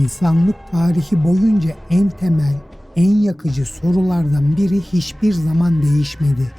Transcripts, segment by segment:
İnsanlık tarihi boyunca en temel, en yakıcı sorulardan biri hiçbir zaman değişmedi.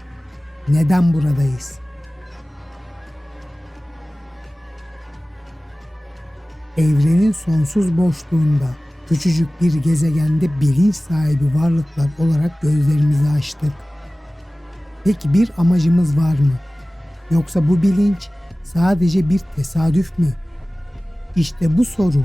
Neden buradayız? Evrenin sonsuz boşluğunda küçücük bir gezegende bilinç sahibi varlıklar olarak gözlerimizi açtık. Peki bir amacımız var mı? Yoksa bu bilinç sadece bir tesadüf mü? İşte bu soru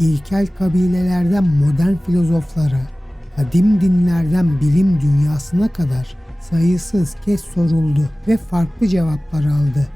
ilkel kabilelerden modern filozoflara, kadim dinlerden bilim dünyasına kadar sayısız kez soruldu ve farklı cevaplar aldı.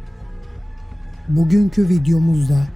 Bugünkü videomuzda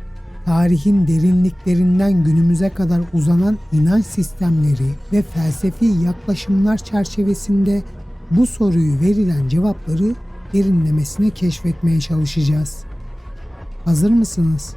tarihin derinliklerinden günümüze kadar uzanan inanç sistemleri ve felsefi yaklaşımlar çerçevesinde bu soruyu verilen cevapları derinlemesine keşfetmeye çalışacağız. Hazır mısınız?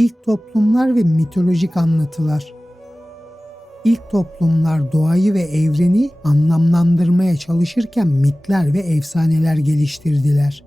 İlk toplumlar ve mitolojik anlatılar. İlk toplumlar doğayı ve evreni anlamlandırmaya çalışırken mitler ve efsaneler geliştirdiler.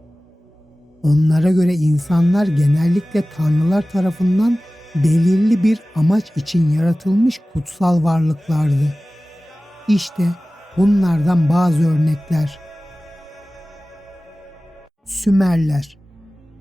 Onlara göre insanlar genellikle tanrılar tarafından belirli bir amaç için yaratılmış kutsal varlıklardı. İşte bunlardan bazı örnekler. Sümerler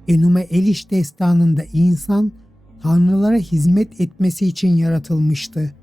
Enume Eliş destanında insan tanrılara hizmet etmesi için yaratılmıştı.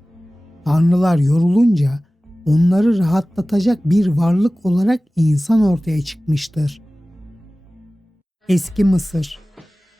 Tanrılar yorulunca onları rahatlatacak bir varlık olarak insan ortaya çıkmıştır. Eski Mısır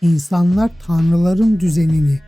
İnsanlar tanrıların düzenini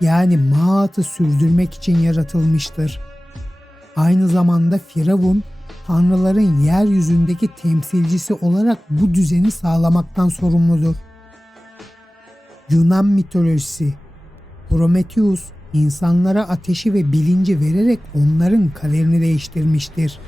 yani maatı sürdürmek için yaratılmıştır. Aynı zamanda Firavun tanrıların yeryüzündeki temsilcisi olarak bu düzeni sağlamaktan sorumludur. Yunan mitolojisi Prometheus insanlara ateşi ve bilinci vererek onların kaderini değiştirmiştir.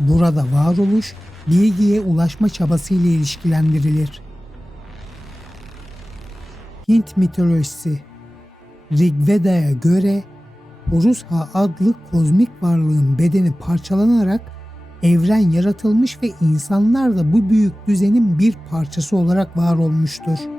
Burada varoluş bilgiye ulaşma çabasıyla ilişkilendirilir. Hint mitolojisi Rigveda'ya göre Purusha adlı kozmik varlığın bedeni parçalanarak evren yaratılmış ve insanlar da bu büyük düzenin bir parçası olarak var olmuştur.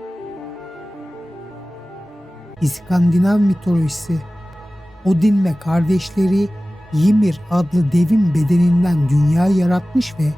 İskandinav mitolojisi Odin ve kardeşleri Ymir adlı devin bedeninden dünyayı yaratmış ve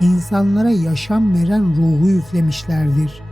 insanlara yaşam veren ruhu üflemişlerdir.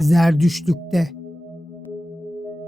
Zerdüştlükte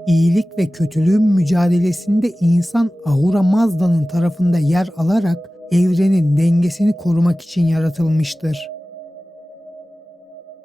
İyilik ve kötülüğün mücadelesinde insan Ahura Mazda'nın tarafında yer alarak evrenin dengesini korumak için yaratılmıştır.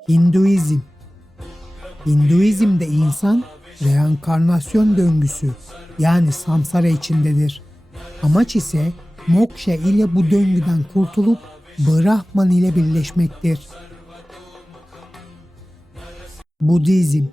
Hinduizm Hinduizm'de insan reenkarnasyon döngüsü yani samsara içindedir. Amaç ise moksha ile bu döngüden kurtulup Brahman ile birleşmektir. Budizm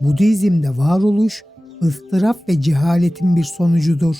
Budizm'de varoluş, ıstırap ve cehaletin bir sonucudur.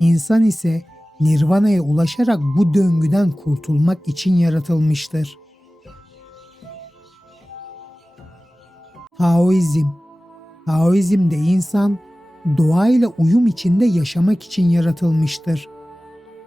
İnsan ise nirvana'ya ulaşarak bu döngüden kurtulmak için yaratılmıştır. Taoizm Taoizm'de insan doğayla uyum içinde yaşamak için yaratılmıştır.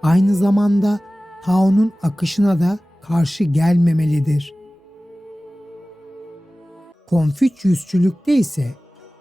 Aynı zamanda Tao'nun akışına da karşı gelmemelidir. Konfüçyüsçülükte ise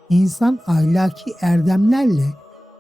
insan ahlaki erdemlerle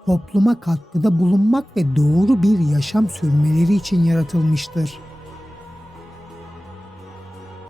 topluma katkıda bulunmak ve doğru bir yaşam sürmeleri için yaratılmıştır.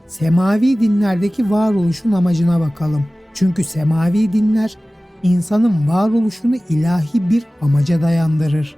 Semavi dinlerdeki varoluşun amacına bakalım. Çünkü semavi dinler insanın varoluşunu ilahi bir amaca dayandırır.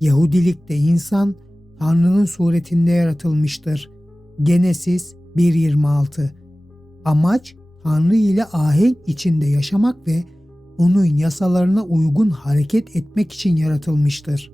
Yahudilikte insan Tanrı'nın suretinde yaratılmıştır. Genesis 1.26 Amaç Tanrı ile ahenk içinde yaşamak ve onun yasalarına uygun hareket etmek için yaratılmıştır.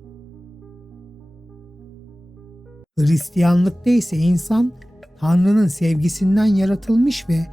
Hristiyanlıkta ise insan Tanrı'nın sevgisinden yaratılmış ve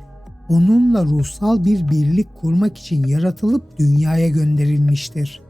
onunla ruhsal bir birlik kurmak için yaratılıp dünyaya gönderilmiştir.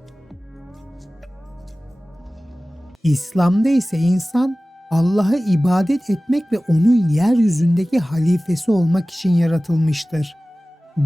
İslam'da ise insan Allah'a ibadet etmek ve onun yeryüzündeki halifesi olmak için yaratılmıştır.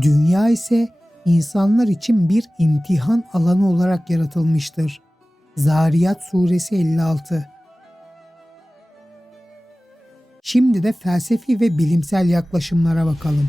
Dünya ise insanlar için bir imtihan alanı olarak yaratılmıştır. Zariyat suresi 56 Şimdi de felsefi ve bilimsel yaklaşımlara bakalım.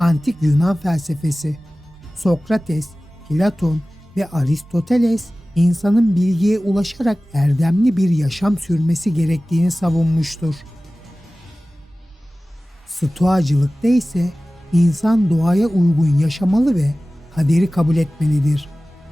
Antik Yunan felsefesi Sokrates, Platon ve Aristoteles insanın bilgiye ulaşarak erdemli bir yaşam sürmesi gerektiğini savunmuştur. Stoacılıkta ise insan doğaya uygun yaşamalı ve kaderi kabul etmelidir.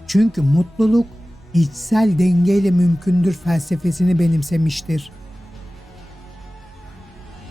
Çünkü mutluluk içsel dengeyle mümkündür felsefesini benimsemiştir.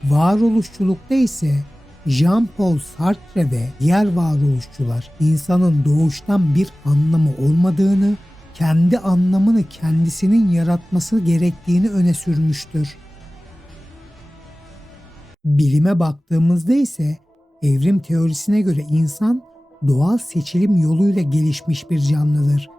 Varoluşçulukta ise Jean-Paul Sartre ve diğer varoluşçular insanın doğuştan bir anlamı olmadığını, kendi anlamını kendisinin yaratması gerektiğini öne sürmüştür. Bilime baktığımızda ise evrim teorisine göre insan doğal seçilim yoluyla gelişmiş bir canlıdır.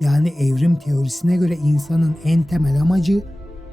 Yani evrim teorisine göre insanın en temel amacı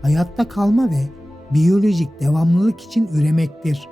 hayatta kalma ve biyolojik devamlılık için üremektir.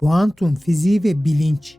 Kuantum fiziği ve bilinç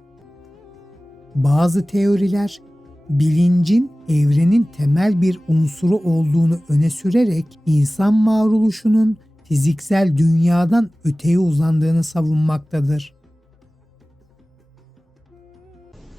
Bazı teoriler bilincin evrenin temel bir unsuru olduğunu öne sürerek insan varoluşunun fiziksel dünyadan öteye uzandığını savunmaktadır.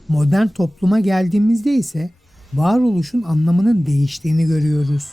Modern topluma geldiğimizde ise varoluşun anlamının değiştiğini görüyoruz.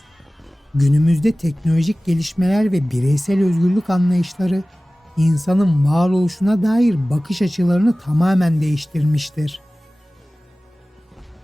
Günümüzde teknolojik gelişmeler ve bireysel özgürlük anlayışları insanın varoluşuna dair bakış açılarını tamamen değiştirmiştir.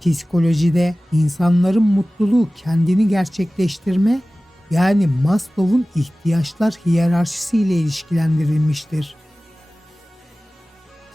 Psikolojide insanların mutluluğu kendini gerçekleştirme yani Maslow'un ihtiyaçlar hiyerarşisi ile ilişkilendirilmiştir.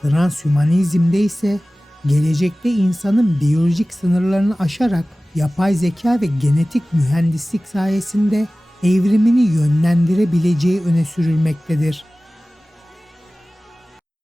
Transhümanizmde ise gelecekte insanın biyolojik sınırlarını aşarak yapay zeka ve genetik mühendislik sayesinde evrimini yönlendirebileceği öne sürülmektedir.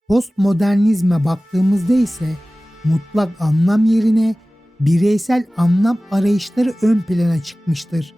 Postmodernizme baktığımızda ise mutlak anlam yerine bireysel anlam arayışları ön plana çıkmıştır.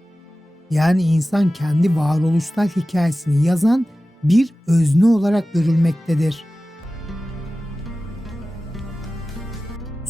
Yani insan kendi varoluşsal hikayesini yazan bir özne olarak görülmektedir.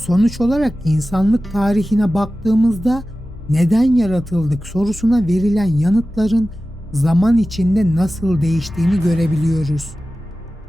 Sonuç olarak insanlık tarihine baktığımızda neden yaratıldık sorusuna verilen yanıtların zaman içinde nasıl değiştiğini görebiliyoruz.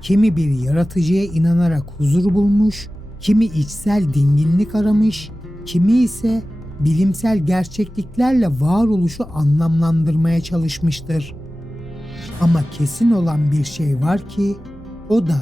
Kimi bir yaratıcıya inanarak huzur bulmuş, kimi içsel dinginlik aramış, kimi ise bilimsel gerçekliklerle varoluşu anlamlandırmaya çalışmıştır. Ama kesin olan bir şey var ki o da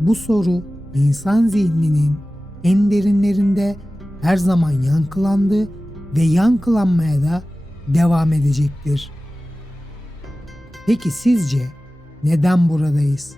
bu soru insan zihninin en derinlerinde her zaman yankılandı ve yankılanmaya da devam edecektir. Peki sizce neden buradayız?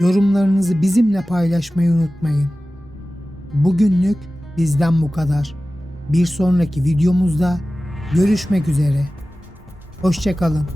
Yorumlarınızı bizimle paylaşmayı unutmayın. Bugünlük bizden bu kadar. Bir sonraki videomuzda görüşmek üzere. Hoşçakalın.